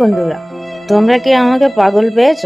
বন্ধুরা তোমরা কি আমাকে পাগল পেয়েছ?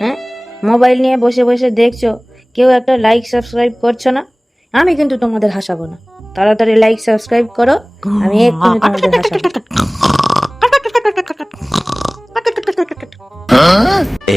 হ্যাঁ? মোবাইল নিয়ে বসে বসে দেখছ কেউ একটা লাইক সাবস্ক্রাইব করছ না? আমি কিন্তু তোমাদের হাসাবো না। তাড়াতাড়ি লাইক সাবস্ক্রাইব করো আমি এক্ষুনি তোমাদের হাসাবো।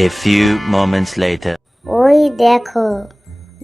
A few moments later. ওই দেখো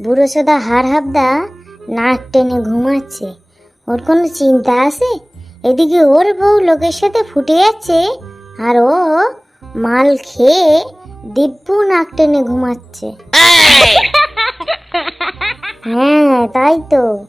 বুড়ো সোদা হার হাবদা নাক টেনে ঘুমাচ্ছে। ওর কোনো চিন্তা আছে? এদিকে ওর বউ লোকের সাথে ফুটে যাচ্ছে। আর ও মাল খেয়ে দিব্যু নাক টেনে ঘুমাচ্ছে। হ্যাঁ তাই তো।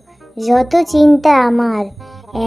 যত চিন্তা আমার।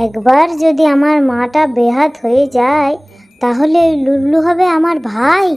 একবার যদি আমার মাটা বেহাত হয়ে যায়, তাহলে লুল্লু হবে আমার ভাই।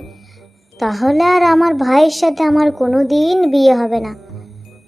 তাহলে আর আমার ভাইয়ের সাথে আমার কোনো দিন বিয়ে হবে না।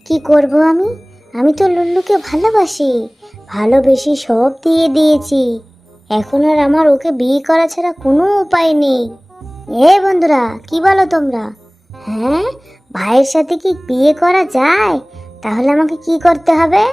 কি করব আমি? আমি তো লুল্লুকে ভালোবাসি। ভালোবেসে সব দিয়ে দিয়েছি। এখন আর আমার ওকে বিয়ে করা ছাড়া কোনো উপায় নেই। এ বন্ধুরা কি বলো তোমরা? হ্যাঁ ভাইয়ের সাথে কি বিয়ে করা যায়? তাহলে আমাকে কি করতে হবে?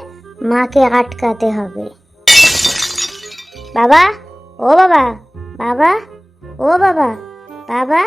মাকে আটকাতে হবে। বাবা ও বাবা বাবা ও বাবা বাবা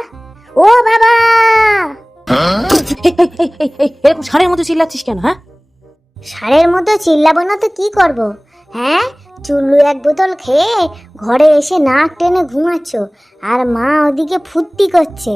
ও বাবা! এরকম ষাঁড়ের মতো চিল্লাচ্ছিস কেন হ্যাঁ? ষাঁড়ের মতো চিল্লাবো না তো কি করব? হ্যাঁ চুল্লু এক বোতল খেয়ে ঘরে এসে নাক টেনে ঘুমাচ্ছ আর মা ওদিকে ফুর্তি করছে।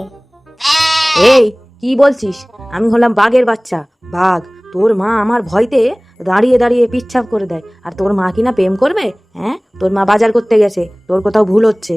এই কি বলছিস? আমি হলাম বাঘের বাচ্চা। বাঘ তোর মা আমার ভয়তে দাঁড়িয়ে দাঁড়িয়ে পিচ্ছাপ করে দেয়। আর তোর মা কিনা প্রেম করবে হ্যাঁ? তোর মা বাজার করতে গেছে তোর কোথাও ভুল হচ্ছে।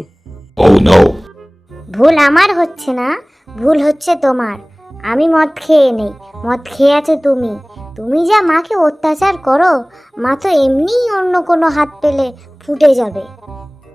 ভুল আমার হচ্ছে না ভুল হচ্ছে তোমার। আমি মদ খেয়ে নেই মদ খেয়ে আছো তুমি। তুমি যা মাকে অত্যাচার করো মা তো এমনিই অন্য কোনো হাত পেলে ফুটে যাবে।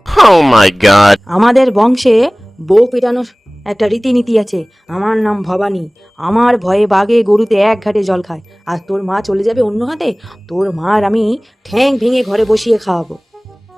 Oh my god. আমাদের বংশে বউ পেটানোর একটা রীতিনীতি আছে। আমার নাম ভবানী। আমার ভয়ে বাঘে গরুতে এক ঘাটে জল খায়। আর তোর মা চলে যাবে অন্য হাতে? তোর মার আমি ঠ্যাং ভেঙে ঘরে বসিয়ে খাওয়াবো।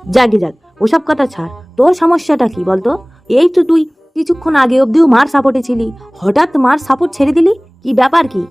যাক যাক ওসব কথা ছাড়। তোর সমস্যাটা কি বলতো? এই তো তুই কিছুক্ষণ আগে অবধিও মার সাপোর্টে ছিলি। হঠাৎ মার সাপোর্ট ছেড়ে দিলি? কি ব্যাপার কি?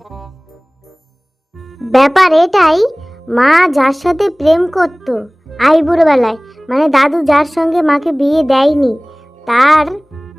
ব্যাপার এটাই, মা যার সাথে প্রেম করতো আইবুড়ো বেলায় মানে দাদু যার সঙ্গে মাকে বিয়ে দেয়নি, তার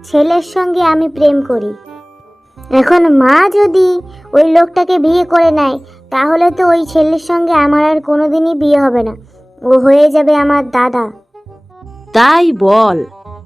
ছেলের সঙ্গে আমি প্রেম করি। এখন মা যদি ওই লোকটাকে বিয়ে করে নেয়, তাহলে তো ওই ছেলের সঙ্গে আমার আর কোনোদিনই বিয়ে হবে না। ও হয়ে যাবে আমার দাদা। তাই বল,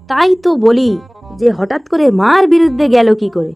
তাই তো বলি যে হঠাৎ করে মার বিরুদ্ধে গেল কি করে?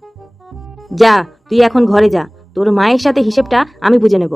যা, তুই এখন ঘরে যা। তোর মায়ের সাথে হিসেবটা আমি বুঝে নেব।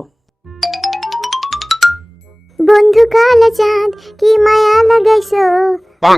বন্ধু কালা চাঁদ কি মায়া লাগাইছো?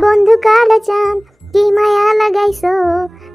বন্ধু কালা চাঁদ কি মায়া লাগাইছো?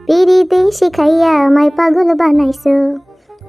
পিরিতে শিখাইয়া আমায় পাগল বানাইছো।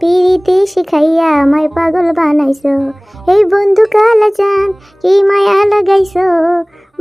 পিরিতে শিখাইয়া আমায় পাগল বানাইছো। এই বন্ধু কালা চাঁদ কি মায়া লাগাইছো?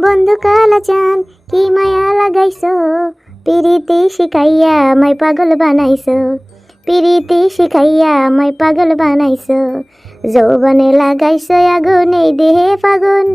বন্ধু কালা চাঁদ কি মায়া লাগাইছো? পিরিতে শিখাইয়া আমায় পাগল বানাইছো। পিরিতে শিখাইয়া আমায় পাগল বানাইছো। যৌবনে লাগাইছো আগুন এই দেহে ফাগুন।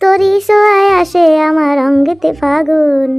তোরি সোয়ায় আসে আমার অঙ্গেতে ফাগুন।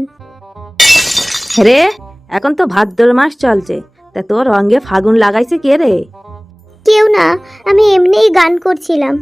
রে এখন তো ভাদ্র মাস চলছে। তা তোর অঙ্গে ফাগুন লাগাইছে কে রে? কেউ না আমি এমনিই গান করছিলাম।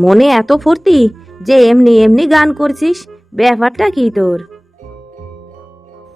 মনে এত ফুর্তি যে এমনি এমনি গান করছিস ব্যাপারটা কি তোর?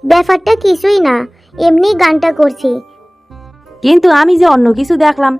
ব্যাপারটা কিছুই না। এমনি গানটা করছি। কিন্তু আমি যে অন্য কিছু দেখলাম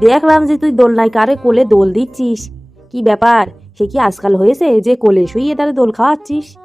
দেখলাম যে তুই দোলনায় কারে কোলে দোল দিচ্ছিস। কি ব্যাপার? সে কি আজকাল হয়েছে যে কোলে শুইয়ে তারে দোল খাওয়াচ্ছিস?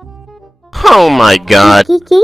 Oh my god. কি কি?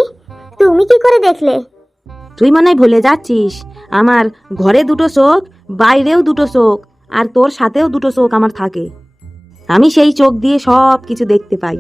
তুমি কি করে দেখলে? তুই মনে হয় ভুলে যাচ্ছিস। আমার ঘরে দুটো চোখ বাইরেও দুটো চোখ আর তোর সাথেও দুটো চোখ আমার থাকে। আমি সেই চোখ দিয়ে সব কিছু দেখতে পাই।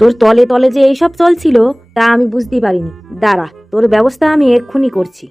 তোর তলে তলে যে এইসব চলছিল তা আমি বুঝতেই পারিনি। দাঁড়া তোর ব্যবস্থা আমি এক্ষুনি করছি।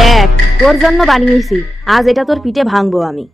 দেখ তোর জন্য বানিয়েছি আজ এটা তোর পিঠে ভাঙবো আমি।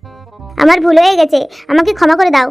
আমার ভুল হয়ে গেছে আমাকে ক্ষমা করে দাও।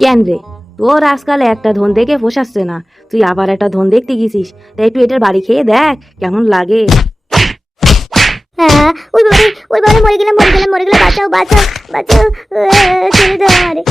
কেন রে? তোর আজকাল একটা ধন দেখে পোষাচ্ছে না। তুই আবার একটা ধন দেখতে গেছিস তাই একটু এটার বাড়ি খেয়ে দেখ কেমন লাগে। হ্যাঁ ওই বাবারে ওই বাবারে মরে গেলাম মরে গেলাম মরে গেলাম বাঁচাও বাঁচাও বাঁচাও ছেড়ে দাও আমারে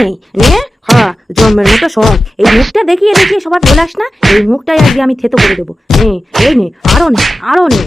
নে নে হা জন্মের মতো সব এই মুখটা দেখিয়ে দেখিয়ে সবার বলাস না এই মুখটাই আজকে আমি থেতো করে দেবো। নে এই নে আরও নে আরও নে।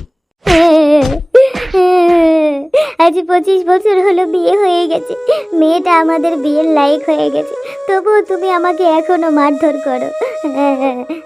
আজ পঁচিশ বছর হলো বিয়ে হয়ে গেছে। মেয়েটা আমাদের বিয়ের লাইক হয়ে গেছে। তবুও তুমি আমাকে এখনও মারধর করো।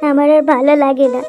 আমার আর ভালো লাগে না।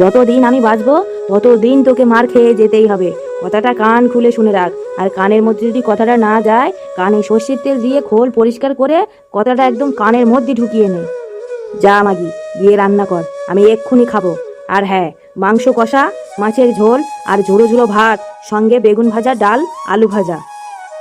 যতদিন আমি বাঁচবো ততদিন তোকে মার খেয়ে যেতেই হবে। কথাটা কান খুলে শুনে রাখ। আর কানের মধ্যে যদি কথাটা না যায় কানে সর্ষের তেল দিয়ে খোল পরিষ্কার করে কথাটা একদম কানের মধ্যে ঢুকিয়ে নে। যা মাগি গিয়ে রান্না কর আমি এক্ষুনি খাব। আর হ্যাঁ মাংস কষা মাছের ঝোল আর ঝুড়ো ঝুড়ো ভাত সঙ্গে বেগুন ভাজা ডাল আলু ভাজা।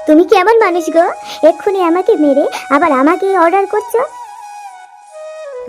তুমি কেমন মানুষ গো? এক্ষুনি আমাকে মেরে আবার আমাকে অর্ডার করছ?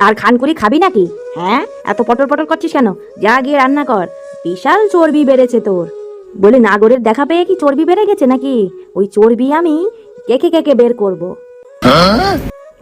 আর খান করি খাবি নাকি? হ্যাঁ। এত পটল পটল করছিস কেন? যা গিয়ে রান্না কর। বিশাল চর্বি বেড়েছে তোর। বলে নাগরের দেখা পেয়ে কি চর্বি বেড়ে গেছে নাকি? ওই চর্বি আমি কেকে কেকে বের করব।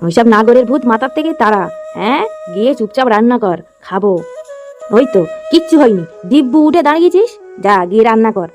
ওইসব নাগরের ভূত মাথার থেকে তারা হ্যাঁ? গিয়ে চুপচাপ রান্না কর খাব। ওই তো কিচ্ছু হয়নি। দিব্যু উঠে দাঁড়িয়েছিস? যা গিয়ে রান্না কর।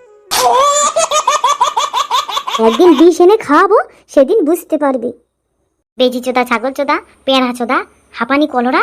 একদিন বিষ এনে খাওয়াবো সেদিন বুঝতে পারবি। বেজি চোদা ছাগল চোদা পেঁড়া চোদা হাঁপানি কলরা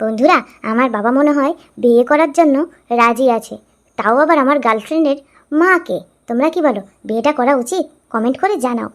বন্ধুরা, আমার বাবা মনে হয় বিয়ে করার জন্য রাজি আছে। তাও আবার আমার গার্লফ্রেন্ডের মাকে। তোমরা কি বলো, বিয়েটা করা উচিত? কমেন্ট করে জানাও।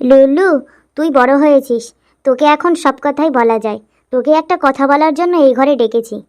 লুলু, তুই বড় হয়েছিস। তোকে এখন সব কথাই বলা যায়। তোকে একটা কথা বলার জন্য এই ঘরে ডেকেছি।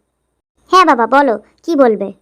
হ্যাঁ বাবা, বলো, কি বলবে?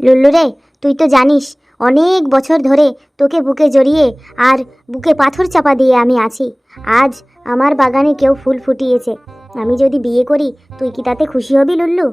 লুল্লু রে, তুই তো জানিস, অনেক বছর ধরে তোকে বুকে জড়িয়ে আর বুকে পাথর চাপা দিয়ে আমি আছি। আজ আমার বাগানে কেউ ফুল ফুটিয়েছে। আমি যদি বিয়ে করি, তুই কি তাতে খুশি হবি, লুল্লু?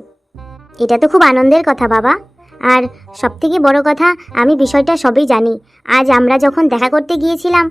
এটা তো খুব আনন্দের কথা, বাবা। আর সবথেকে বড় কথা, আমি বিষয়টা সবই জানি। আজ আমরা যখন দেখা করতে গিয়েছিলাম,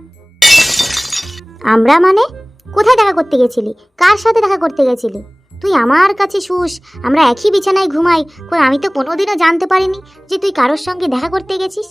আমরা মানে? কোথায় দেখা করতে গেছিলি? কার সাথে দেখা করতে গেছিলি? তুই আমার কাছে শুস, আমরা একই বিছানায় ঘুমাই, কই আমি তো কোনোদিনও জানতে পারিনি যে তুই কারোর সঙ্গে দেখা করতে গেছিস।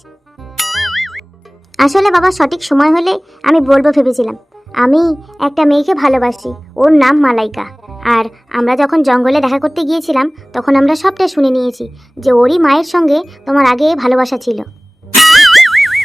আসলে বাবা, সঠিক সময় হলে আমি বলব ভেবেছিলাম। আমি একটা মেয়েকে ভালোবাসি, ওর নাম মালাইকা। আর আমরা যখন জঙ্গলে দেখা করতে গিয়েছিলাম, তখন আমরা সবটা শুনে নিয়েছি যে ওরই মায়ের সঙ্গে তোমার আগে ভালোবাসা ছিল।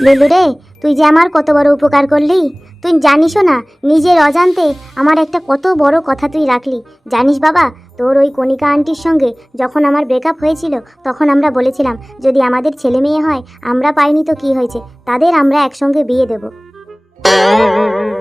লুলু রে, তুই যে আমার কত বড় উপকার করলি। তুই জানিসও না, নিজের অজান্তে আমার একটা কত বড় কথা তুই রাখলি। জানিস বাবা, তোর ওই কণিকা আন্টির সঙ্গে যখন আমার ব্রেকআপ হয়েছিল, তখন আমরা বলেছিলাম, যদি আমাদের ছেলে মেয়ে হয়, আমরা পাইনি তো কি হয়েছে, তাদের আমরা একসঙ্গে বিয়ে দেব।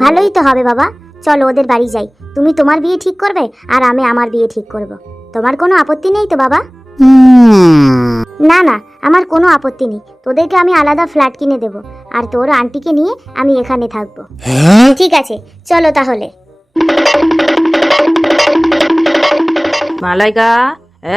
ভালোই তো হবে বাবা। চলো ওদের বাড়ি যাই। তুমি তোমার বিয়ে ঠিক করবে আর আমি আমার বিয়ে ঠিক করব। তোমার কোনো আপত্তি নেই তো বাবা? না না আমার কোনো আপত্তি নেই। তোদেরকে আমি আলাদা ফ্ল্যাট কিনে দেব আর তোর আন্টিকে নিয়ে আমি এখানে থাকব। ঠিক আছে চলো তাহলে। মালাইকা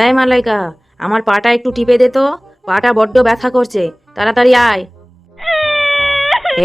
এই মালাইকা আমার পাটা একটু টিপে দে তো। পাটা বড্ড ব্যথা করছে। তাড়াতাড়ি আয়।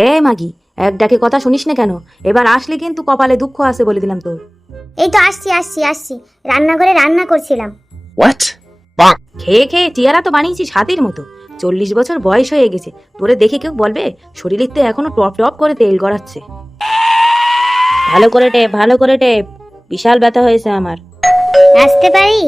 এ মাগি এক ডাকে কথা শুনিস না কেন? এবার আসলে কিন্তু কপালে দুঃখ আছে বলে দিলাম তোর। এই তো আসছি আসছি আসছি। রান্নাঘরে রান্না করছিলাম। What? খেয়ে খেয়ে চেয়ারা তো বানিয়েছিস হাতির মতো। চল্লিশ বছর বয়স হয়ে গেছে। তোরে দেখে কেউ বলবে শরীরের তো এখনও টপ টপ করে তেল গড়াচ্ছে। ভালো করে টেপ ভালো করে টেপ। বিশাল ব্যথা হয়েছে আমার। আসতে পারি?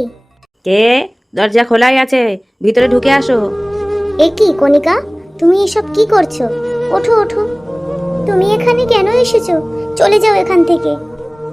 কে? দরজা খোলাই আছে। ভিতরে ঢুকে আসো। এ কি কণিকা? তুমি এসব কি করছ? ওঠো ওঠো। তুমি এখানে কেন এসেছ? চলে যাও এখান থেকে।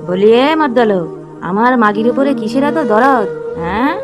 বলি এ মাদ্দালো আমার মাগির উপরে কিসের এত দরদ? হ্যাঁ?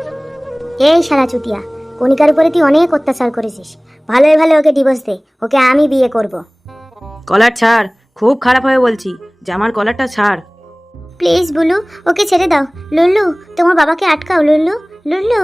এই সারা চুতিয়া কণিকার উপরে তুই অনেক অত্যাচার করেছিস। ভালোই ভালো ওকে ডিভোর্স দে ওকে আমি বিয়ে করব। কলার ছাড় খুব খারাপ হয়ে বলছি জামার কলারটা ছাড়। প্লিজ বুলু ওকে ছেড়ে দাও। লুল্লু তোমার বাবাকে আটকাও লুল্লু লুল্লু।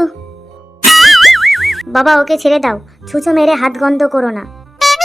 বাবা ওকে ছেড়ে দাও। ছুঁচো মেরে হাত গন্ধ করো না।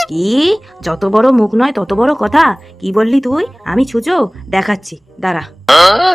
কি? যত বড় মুখ নয়, তত বড় কথা। কি বললি তুই? আমি ছুচো, দেখাচ্ছি। দাঁড়া।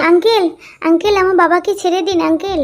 আঙ্কেল আঙ্কেল, আমার বাবাকে ছেড়ে দিন, আঙ্কেল।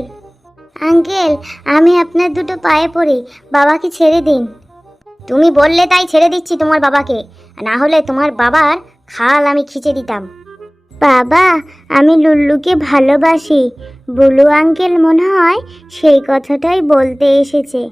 আঙ্কেল, আমি আপনার দুটো পায়ে পড়ি, বাবাকে ছেড়ে দিন। তুমি বললে তাই ছেড়ে দিচ্ছি তোমার বাবাকে না হলে তোমার বাবার খাল আমি খিচে দিতাম। বাবা, আমি লুল্লুকে ভালোবাসি। বুলু আঙ্কেল মনে হয় সেই কথাটাই বলতে এসেছে।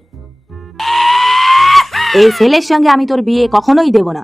এই ছেলের সঙ্গে আমি তোর বিয়ে কখনোই দেব না।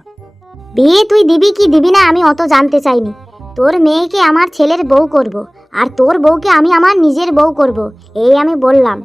বিয়ে তুই দিবি কি দিবি না আমি অত জানতে চাইনি। তোর মেয়েকে আমার ছেলের বউ করব আর তোর বউকে আমি আমার নিজের বউ করব এই আমি বললাম।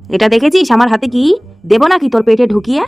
এটা দেখেছিস আমার হাতে কি? দেব নাকি তোর পেটে ঢুকিয়ে?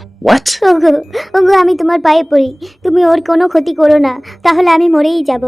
ওগো ওগো আমি তোমার পায়ে পড়ি তুমি ওর কোনো ক্ষতি করো না তাহলে আমি মরেই যাব।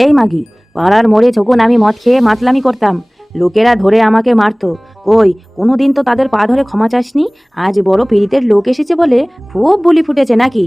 এই মাগি পাড়ার মোড়ে যখন আমি মদ খেয়ে মাতলামি করতাম লোকেরা ধরে আমাকে মারতো কই কোনোদিন তো তাদের পা ধরে ক্ষমা চাসনি? আজ বড় পীড়িতের লোক এসেছে বলে খুব বুলি ফুটেছে নাকি?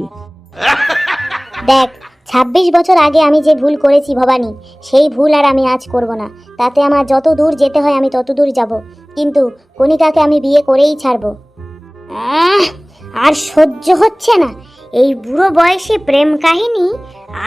দেখ, ছাব্বিশ বছর আগে আমি যে ভুল করেছি ভবানী, সেই ভুল আর আমি আজ করব না। তাতে আমার যত দূর যেতে হয় আমি তত দূর যাব। কিন্তু কণিকাকে আমি বিয়ে করেই ছাড়বো। আর সহ্য হচ্ছে না। এই বুড়ো বয়সে প্রেম কাহিনী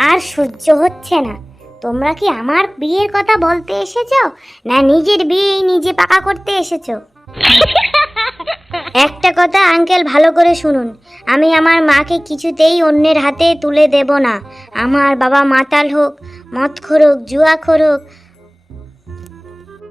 আর সহ্য হচ্ছে না। তোমরা কি আমার বিয়ের কথা বলতে এসেছ? না নিজের বিয়ে নিজে পাকা করতে এসেছ? একটা কথা আঙ্কেল ভালো করে শুনুন। আমি আমার মাকে কিছুতেই অন্যের হাতে তুলে দেব না। আমার বাবা মাতাল হোক মদখোর হোক জুয়াখোর হোক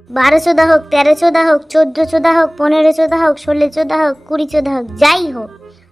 বারো চোদা হোক তেরো চোদা হোক চোদ্দ চোদা হোক পনেরো চোদা হোক ষোলো চোদা হোক কুড়ি চোদা হোক যাই হোক।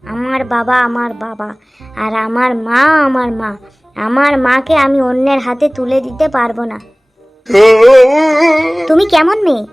আমার বাবা আমার বাবা আর আমার মা আমার মা। আমার মাকে আমি অন্যের হাতে তুলে দিতে পারব না। তুমি কেমন মেয়ে?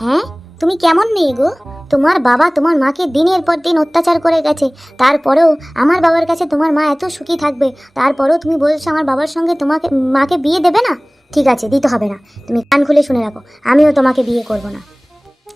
হ্যাঁ? তুমি কেমন মেয়ে গো? তোমার বাবা তোমার মাকে দিনের পর দিন অত্যাচার করে গেছে। তারপরেও আমার বাবার কাছে তোমার মা এত সুখী থাকবে। তারপরেও তুমি বলছো আমার বাবার সঙ্গে তোমাকে, মাকে বিয়ে দেবে না? ঠিক আছে, দিতে হবে না। তুমি কান খুলে শুনে রাখো। আমিও তোমাকে বিয়ে করব না।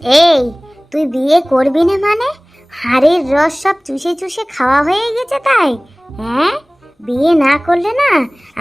এই, তুই বিয়ে করবি না মানে? হাড়ের রস সব চুষে চুষে খাওয়া হয়ে গেছে তাই? হ্যাঁ? বিয়ে না করলে না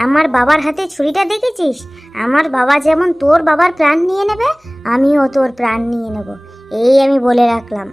আমার বাবার হাতে ছুরিটা দেখেছিস? আমার বাবা যেমন তোর বাবার প্রাণ নিয়ে নেবে আমিও তোর প্রাণ নিয়ে নেব। এই আমি বলে রাখলাম।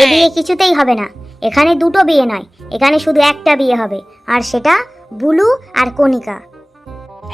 এ বিয়ে কিছুতেই হবে না। এখানে দুটো বিয়ে নয় এখানে শুধু একটা বিয়ে হবে আর সেটা বুলু আর কণিকা।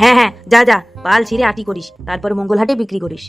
হ্যাঁ হ্যাঁ যা যা পাল ছিঁড়ে আটি করিস তারপর মঙ্গলহাটে বিক্রি করিস।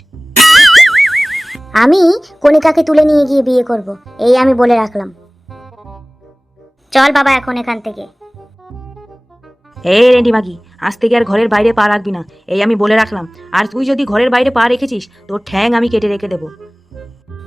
আমি কণিকাকে তুলে নিয়ে গিয়ে বিয়ে করব এই আমি বলে রাখলাম। চল বাবা এখন এখান থেকে। এই রেন্ডি মাগি আজ থেকে আর ঘরের বাইরে পা রাখবি না। এই আমি বলে রাখলাম আর তুই যদি ঘরের বাইরে পা রেখেছিস তোর ঠ্যাং আমি কেটে রেখে দেবো।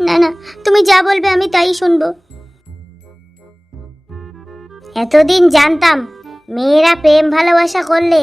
না না তুমি যা বলবে আমি তাই শুনব। এতদিন জানতাম মেয়েরা প্রেম ভালোবাসা করলে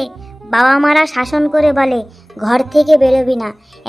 বাবা মারা শাসন করে বলে ঘর থেকে বেরোবি না।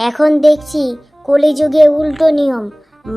এখন দেখছি কলিযুগে উল্টো নিয়ম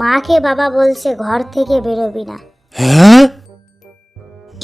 মাকে বাবা বলছে ঘর থেকে বেরোবি না।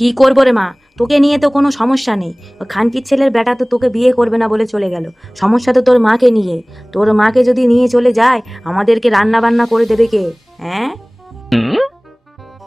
কি করব রে মা? তোকে নিয়ে তো কোনো সমস্যা নেই। খানকির ছেলের বেটা তো তোকে বিয়ে করবে না বলে চলে গেল। সমস্যা তো তোর মাকে নিয়ে। তোর মাকে যদি নিয়ে চলে যায়, আমাদেরকে রান্না বান্না করে দেবে কে? হ্যাঁ?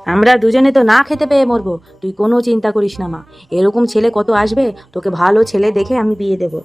আমরা দুজনে তো না খেতে পেয়ে মরবো। তুই কোনো চিন্তা করিস না মা। এরকম ছেলে কত আসবে? তোকে ভালো ছেলে দেখে আমি বিয়ে দেবো।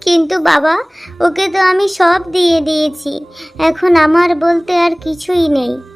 কিন্তু বাবা, ওকে তো আমি সব দিয়ে দিয়েছি। এখন আমার বলতে আর কিছুই নেই।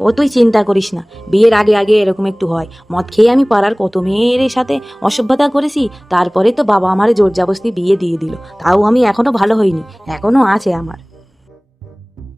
ও তুই চিন্তা করিস না, বিয়ের আগে আগে এরকম একটু হয়। মদ খেয়ে আমি পাড়ার কত মেয়ের সাথে অসভ্যতা করেছি, তারপরে তো বাবা আমার জোর জাবস্তি বিয়ে দিয়ে দিল। তাও আমি এখনও ভালো হইনি, এখনও আছে আমার।